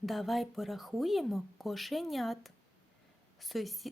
Давай порахуємо кошенят.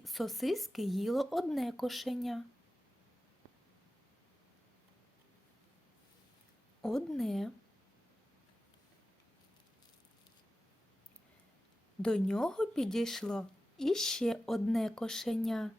Сосиски їло одне кошеня. Одне. До нього підійшло іще одне кошеня.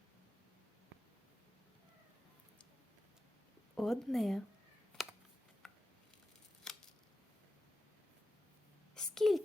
Одне.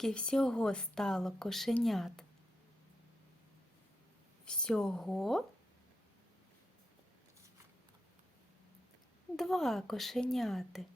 Скільки всього стало кошенят? Всього два кошеняти.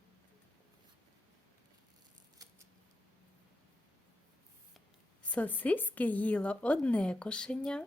Сосиски їло одне кошеня,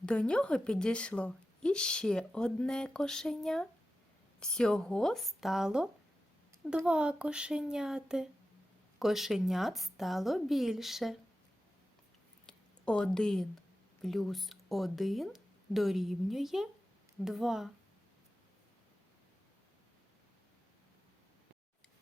до нього підійшло іще одне кошеня. Всього стало два кошеняти. Кошенят стало більше. Один плюс один дорівнює два.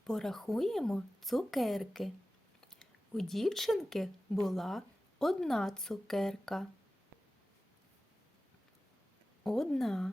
Порахуємо цукерки. У дівчинки була одна цукерка. Одна.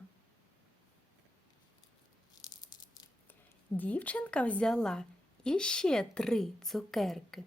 Дівчинка взяла іще три цукерки.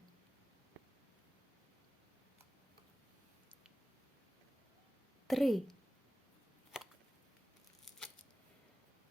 Три.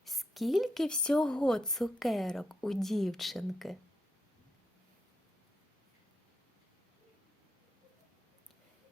Скільки всього цукерок у дівчинки?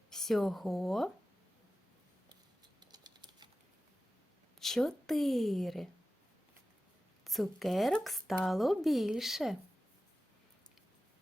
Всього чотири. Цукерок стало більше.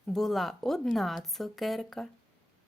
Була одна цукерка.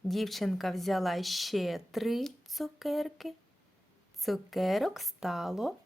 Дівчинка взяла ще три цукерки. Цукерок стало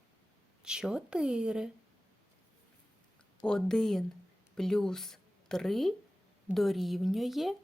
чотири. Один плюс три дорівнює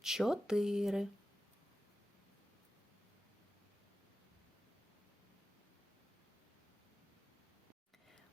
чотири.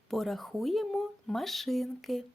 Порахуємо машинки.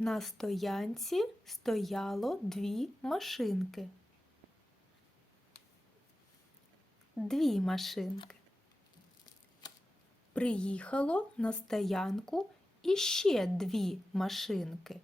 На стоянці стояло дві машинки. Дві машинки. Приїхало на стоянку іще дві машинки.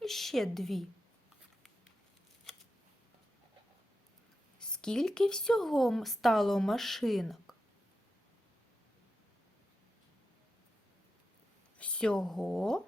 Іще дві. Скільки всього стало машинок? Всього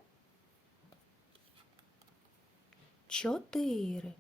чотири.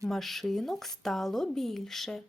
Машинок стало більше.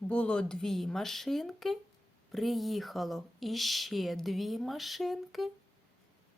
Було дві машинки, приїхало іще дві машинки.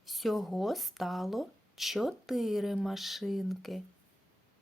Всього стало чотири машинки.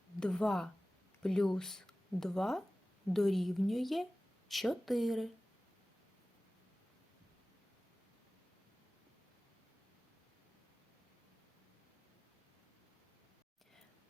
Два плюс два дорівнює чотири.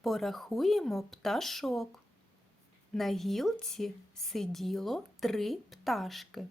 Порахуємо пташок. На гілці сиділо три пташки.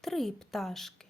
Три пташки.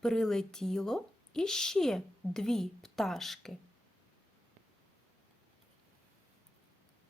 Прилетіло іще дві пташки.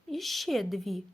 Іще дві.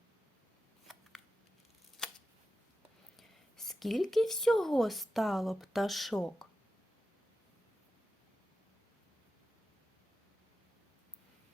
Скільки всього стало пташок?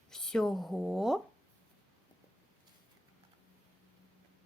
Всього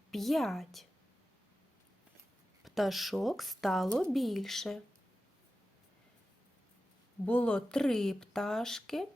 п'ять. Пташок стало більше. Було три пташки,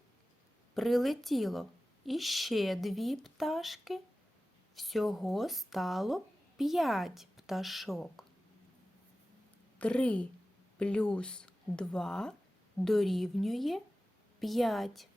прилетіло іще дві пташки. Всього стало п'ять пташок. Три плюс два дорівнює п'ять.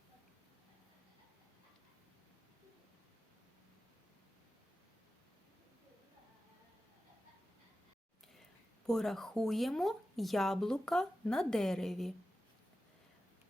Порахуємо яблука на дереві.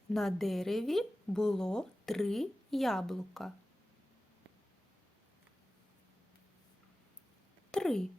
На дереві було три яблука. Три.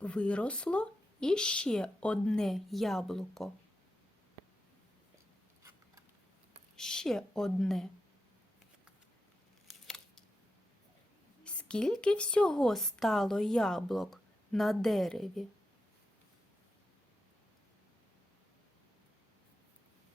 Виросло іще одне яблуко. Ще одне. Скільки всього стало яблук на дереві?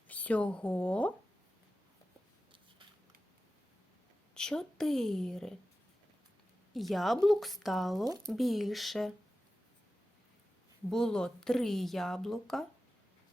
Всього чотири. Яблук стало більше. Було три яблука,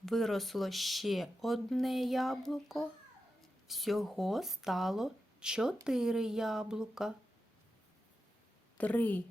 виросло ще одне яблуко. Всього стало чотири яблука. Три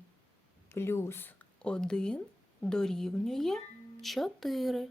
плюс один дорівнює чотири.